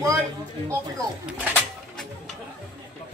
one, off we go.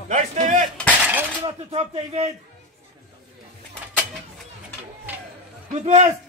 Nice, David. Hold him at the top, David. Good rest.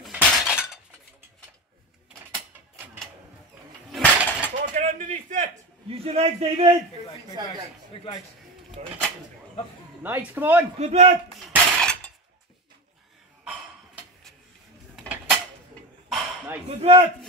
Get underneath it. Use your legs, David. 15 seconds. Big legs. Nice, come on. Good rep. Nice. Good rep. Don't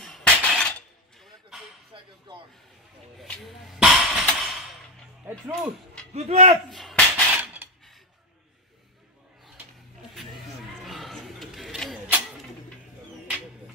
let the 30 seconds gone. Head through. Good rep.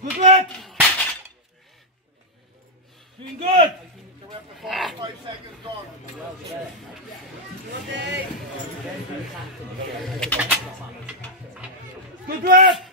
Good rep. Doing good. So we have the 45 seconds gone. Good rep.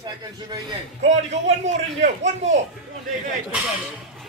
seconds remaining. Go on, you got one more in here. One more. Come on, David.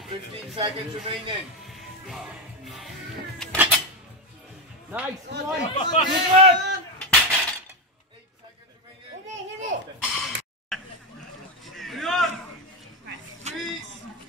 15 seconds remaining. Nice. Come on. Good rep. 8 seconds remaining. One more, one more. Three,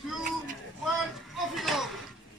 two, one, off we go.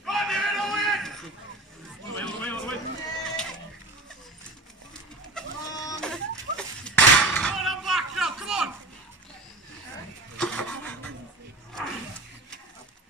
Go on, David, over it. All the way, all the way, all the way. Come on, I'm back now. Come on.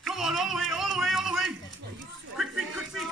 Come on, all the way, all the way, all the way. Quick feet, quick feet. Come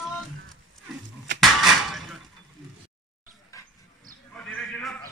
on, David, get up.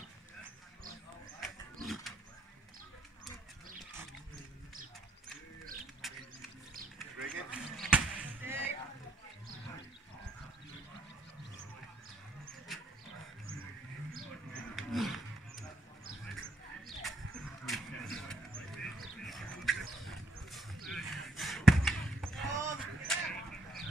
Bring it.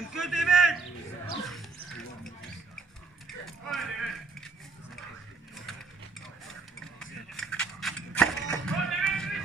And David.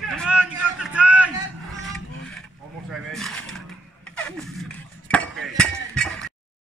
Come on, you got the time. One more time.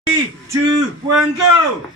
Three, two, one, go.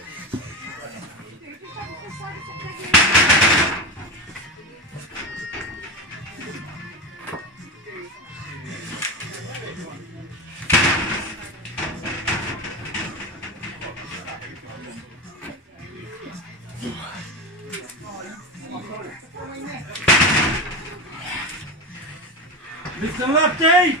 Mr. Lefty.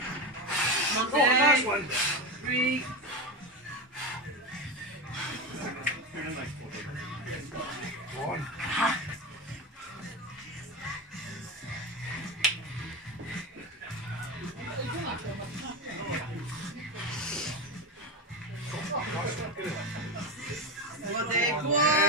Oh, last one. Three. One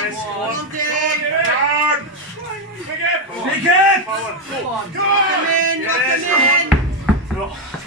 Yes, go on. Go on, Derek. Go on. Pick it. Pick it. Go on. Go on. Come in, yes. come in.